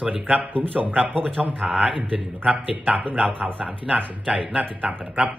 สวัสดีครับ คุณผู้ชมครับพบกับช่องถาอินเทอร์เน็ตนะครับ ติดตามเรื่องราวข่าวสารที่น่าสนใจ น่าติดตามกันนะครับ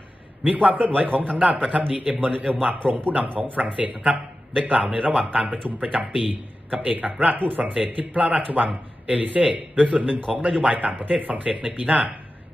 มีความเคลื่อนไหวของทางด้านประธานาธิบดีเอ็มมานูเอลมาครงผู้นำของฝรั่งเศสนะครับ ได้กล่าวในระหว่างการประชุมประจำปี กับเอกอัครราชทูตฝรั่งเศสที่พระราชวังเอลิเซ่โดยส่วนหนึ่งของนโยบายต่างประเทศฝรั่งเศสในปีหน้า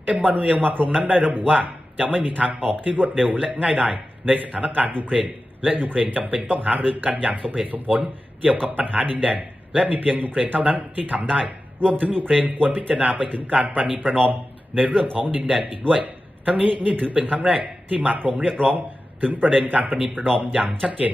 เอ็มมานูเอลมาครงนั้นได้ระบุว่าจะไม่มีทางออกที่รวดเร็วและง่ายดายในสถานการณ์ยูเครน และยูเครนจำเป็นต้องหารือกันอย่างสมเหตุสมผล เกี่ยวกับปัญหาดินแดน และมีเพียงยูเครนเท่านั้นที่ทำได้ รวมถึงยูเครนควรพิจารณาไปถึงการประนีประนอมในเรื่องของดินแดนอีกด้วย ทั้งนี้นี่ถือเป็นครั้งแรกที่มาครงเรียกร้อง ถึงประเด็นการประนีประนอมอย่างชัดเจน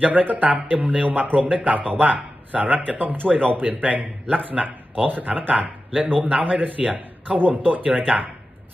อย่างไรก็ตามเอ็มเนลมาครงได้กล่าวต่อว่าสหรัฐจะต้องช่วยเราเปลี่ยนแปลงลักษณะของสถานการณ์ และโน้มน้าวให้รัสเซียเข้าร่วมโต๊ะเจรจา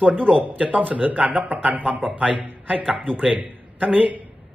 ส่วนยุโรปจะต้องเสนอการรับประกันความปลอดภัยให้กับยูเครน ทั้งนี้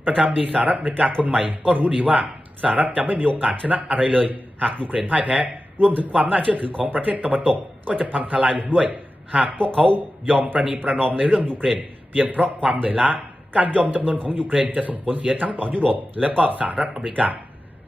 ประธานาธิบดีสหรัฐอเมริกาคนใหม่ก็รู้ดีว่าสหรัฐจะไม่มีโอกาสชนะอะไรเลย หากยูเครนพ่ายแพ้ รวมถึงความน่าเชื่อถือของประเทศตะวันตก ก็จะพังทลายลงด้วย หากพวกเขายอมประนีประนอมในเรื่องยูเครน เพียงเพราะความเหนื่อยล้า การยอมจำนนของยูเครนจะส่งผลเสียทั้งต่อยุโรป และก็สหรัฐอเมริกา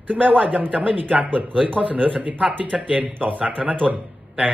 ถึงแม้ว่ายังจะไม่มีการเปิดเผยข้อเสนอสันติภาพที่ชัดเจนต่อสาธารณชน แต่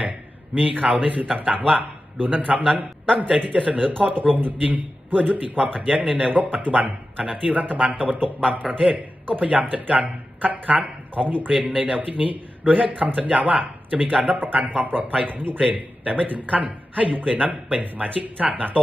มีข่าวในสื่อต่างๆ ว่าโดนัลด์ทรัมป์นั้นตั้งใจที่จะเสนอข้อตกลงหยุดยิง เพื่อยุติความขัดแย้งในแนวรบปัจจุบัน ขณะที่รัฐบาลตะวันตกบางประเทศ ก็พยายามจัดการคัดค้านของยูเครนในแนวคิดนี้ โดยให้คำสัญญาว่าจะมีการรับประกันความปลอดภัยของยูเครน แต่ไม่ถึงขั้นให้ยูเครนนั้นเป็นสมาชิกชาตินาโต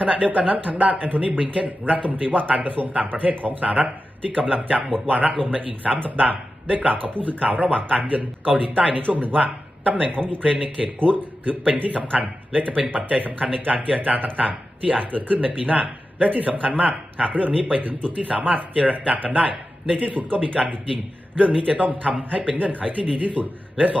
ขณะเดียวกันนั้นทางด้านแอนโทนีบริงเคนรัฐมนตรีว่าการกระทรวงต่างประเทศของสหรัฐ ที่กำลังจะหมดวาระลงในอีก 3 สัปดาห์ ได้กล่าวกับผู้สื่อข่าวระหว่างการเยือนเกาหลีใต้ในช่วงหนึ่งว่า ตำแหน่งของยูเครนในเขตครูดถือเป็นที่สำคัญ และจะเป็นปัจจัยสำคัญในการเจรจาต่างๆ ที่อาจเกิดขึ้นในปีหน้า และที่สำคัญมากหากเรื่องนี้ไปถึงจุดที่สามารถเจรจากันได้ ในที่สุดก็มีการหยุดยิง เรื่องนี้จะต้องทำให้เป็นเงื่อนไขที่ดีที่สุด และส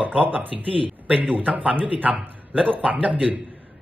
อดคล้องกับสิ่งที่เป็นอยู่ทั้งความยุติธรรม และก็ความยั่งยืน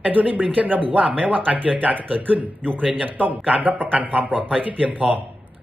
แอนโทนีบริงเคนระบุว่าแม้ว่าการเจรจาจะเกิดขึ้นยูเครนยังต้องการรับประกันความปลอดภัยที่เพียงพอ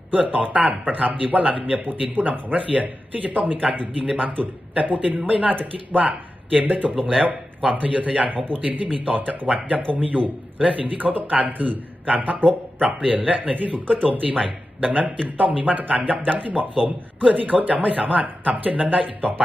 เพื่อต่อต้านประธานดีวลาดิเมียร์ปูตินผู้นำของรัสเซีย ที่จะต้องมีการหยุดยิงในบางจุด แต่ปูตินไม่น่าจะคิดว่าเกมได้จบลงแล้ว ความทะเยอทะยานของปูตินที่มีต่อจักรวรรดิยังคงมีอยู่ และสิ่งที่เขาต้องการคือการพักรบปรับเปลี่ยนและในที่สุดก็โจมตีใหม่ ดังนั้นจึงต้องมีมาตรการยับยั้งที่เหมาะสม เพื่อที่เขาจะไม่สามารถทำเช่นนั้นได้อีกต่อไป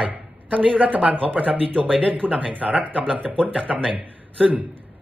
ทั้งนี้รัฐบาลของประธานาธิบดีโจไบเดนผู้นำแห่งสหรัฐกำลังจะพ้นจากตำแหน่ง ซึ่ง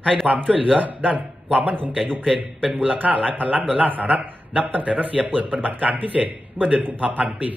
ให้ความช่วยเหลือด้านความมั่นคงแก่ยูเครนเป็นมูลค่าหลายพันล้านดอลลาร์สหรัฐ นับตั้งแต่รัสเซียเปิดปฏิบัติการพิเศษ เมื่อเดือนกุมภาพันธ์ปี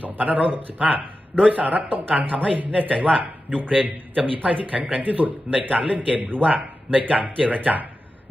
2565 โดยสหรัฐต้องการทำให้แน่ใจว่ายูเครนจะมีไพ่ที่แข็งแกร่งที่สุดในการเล่นเกมหรือว่าในการเจรจา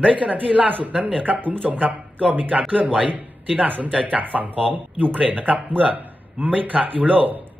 ในขณะที่ล่าสุดนั้นเนี่ยครับคุณผู้ชมครับก็มีการเคลื่อนไหวที่น่าสนใจจากฝั่งของยูเครนนะครับเมื่อมิคาอิลโล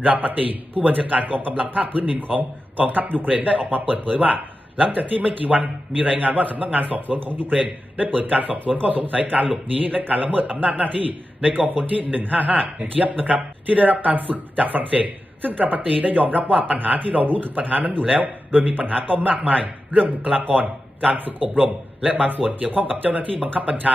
ราปตีผู้บัญชาการกองกำลังภาคพื้นดินของกองทัพยูเครนได้ออกมาเปิดเผยว่า หลังจากที่ไม่กี่วันมีรายงานว่าสำนักงานสอบสวนของยูเครน ได้เปิดการสอบสวนข้อสงสัยการหลบหนีและการละเมิดอำนาจหน้าที่ในกองพลที่ 155แห่งเคียบนะครับที่ได้รับการฝึกจากฝรั่งเศสซึ่งตราปตีได้ยอมรับว่าปัญหาที่เรารู้ถึงปัญหานั้นอยู่แล้ว โดยมีปัญหาก็มากมาย เรื่องบุคลากร การฝึกอบรม และบางส่วนเกี่ยวข้องกับเจ้าหน้าที่บังคับบัญชา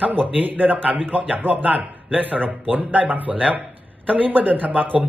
ทั้งหมดนี้ได้รับการวิเคราะห์อย่างรอบด้าน และสรุปผลได้บางส่วนแล้ว ทั้งนี้เมื่อเดือนธันวาคม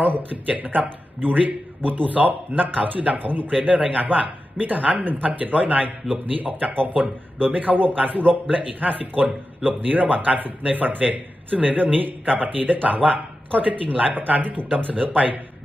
2567 นะครับ ยูริ บูตูซอฟ นักข่าวชื่อดังของยูเครนได้รายงานว่า มีทหาร 1,700 นาย หลบหนีออกจากกองพล โดยไม่เข้าร่วมการสู้รบ และอีก 50 คน หลบหนีระหว่างการฝึกในฝรั่งเศส ซึ่งในเรื่องนี้กาปตีได้กล่าวว่า ข้อเท็จจริงหลายประการที่ถูกนำเสนอไป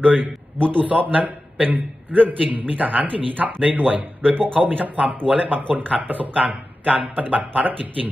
โดยบูตูซอฟนั้นเป็นเรื่องจริง มีทหารที่หนีทัพในหน่วย โดยพวกเขามีทั้งความกลัวและบางคนขาดประสบการณ์ การปฏิบัติภารกิจจริง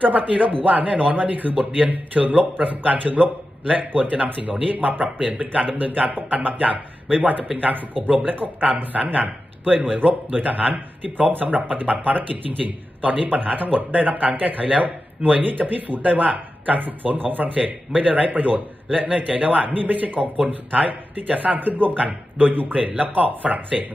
กระปตีระบุว่าแน่นอนว่านี่คือบทเรียนเชิงลบประสบการณ์เชิงลบ และควรจะนำสิ่งเหล่านี้มาปรับเปลี่ยนเป็นการดำเนินการป้องกันบางอย่าง ไม่ว่าจะเป็นการฝึกอบรมและก็การประสานงาน เพื่อให้หน่วยรบหน่วยทหารที่พร้อมสำหรับปฏิบัติภารกิจจริง ๆ ตอนนี้ปัญหาทั้งหมดได้รับการแก้ไขแล้ว หน่วยนี้จะพิสูจน์ได้ว่าการฝึกฝนของฝรั่งเศสไม่ได้ไร้ประโยชน์ และแน่ใจได้ว่านี่ไม่ใช่กองพลสุดท้ายที่จะสร้างขึ้นร่วมกัน โดยยูเครนแล้วก็ฝรั่งเศสน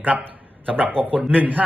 ะครับสำหรับกองพล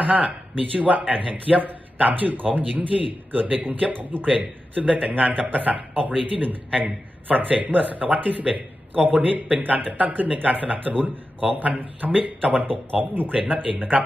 155 มีชื่อว่าแอนแห่งเคียฟตามชื่อของหญิงที่เกิดในกรุงเคียบของยูเครน ซึ่งได้แต่งงานกับกษัตริย์ออกรีที่ 1 แห่ง ฝรั่งเศสเมื่อศตวรรษที่ 11 กองพลนี้เป็นการจัดตั้งขึ้นในการสนับสนุนของพันธมิตรตะวันตกของยูเครนนั่นเองนะครับ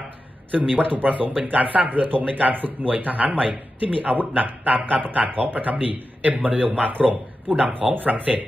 ซึ่งมีวัตถุประสงค์เป็นการสร้างเรือธงในการฝึกหน่วยทหารใหม่ ที่มีอาวุธหนักตามการประกาศของประธานดีเอ็มมานูเอลมาครงผู้นำของฝรั่งเศส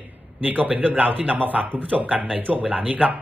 นี่ก็เป็นเรื่องราวที่นำมาฝากคุณผู้ชมกันในช่วงเวลานี้ครับ